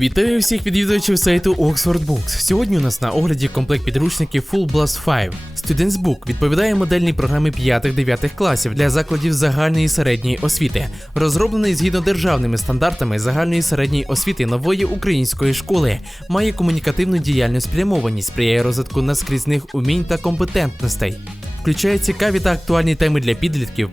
Вітаю всіх відвідувачів сайту Oxford Books. Сьогодні у нас на огляді комплект підручників Full Blast 5. Students Book відповідає модельній програмі 5-9 класів для закладів загальної середньої освіти, розроблений згідно державними стандартами загальної середньої освіти нової української школи, має комунікативну діяльну спрямованість, сприяє розвитку наскрізних умінь та компетентностей. Включає цікаві та актуальні теми для підлітків,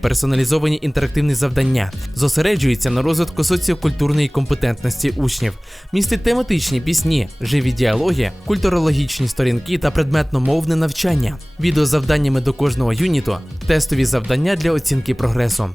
персоналізовані інтерактивні завдання, зосереджується на розвитку соціокультурної компетентності учнів, містить тематичні пісні, живі діалоги, культурологічні сторінки та предметно-мовне навчання, відео завданнями до кожного юніту, тестові завдання для оцінки прогресу.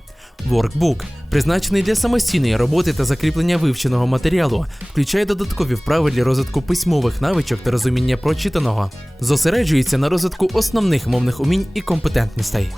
Workbook призначений для самостійної роботи та закріплення вивченого матеріалу, включає додаткові вправи для розвитку письмових навичок та розуміння прочитаного, зосереджується на розвитку основних мовних умінь і компетентностей.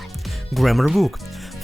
Grammar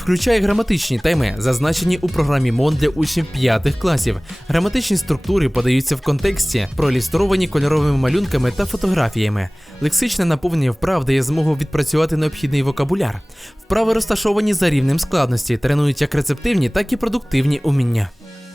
включає граматичні теми, зазначені у програмі МОН для учнів 5 класів. Граматичні структури подаються в контексті, проілюстровані кольоровими малюнками та фотографіями. Лексичне наповнення вправ дає змогу відпрацювати необхідний вокабуляр. Вправи розташовані за рівнем складності, тренують як рецептивні, так і продуктивні уміння.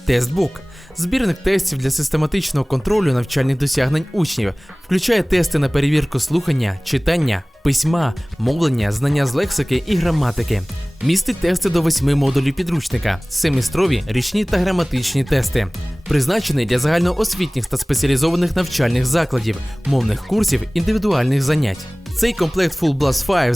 Тестбук збірник тестів для систематичного контролю навчальних досягнень учнів, включає тести на перевірку слухання, читання, письма, мовлення, знання з лексики і граматики. Містить тести до восьми модулів підручника, семестрові, річні та граматичні тести. Призначений для загальноосвітніх та спеціалізованих навчальних закладів, мовних курсів, індивідуальних занять. Цей комплект Full Blast 5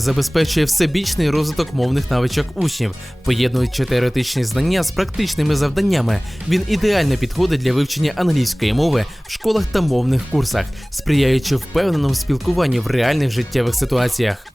забезпечує всебічний розвиток мовних навичок учнів, поєднуючи теоретичні знання з практичними завданнями. Він ідеально підходить для вивчення англійської мови в школах та мовних курсах, сприяючи впевненому спілкуванню в реальних життєвих ситуаціях.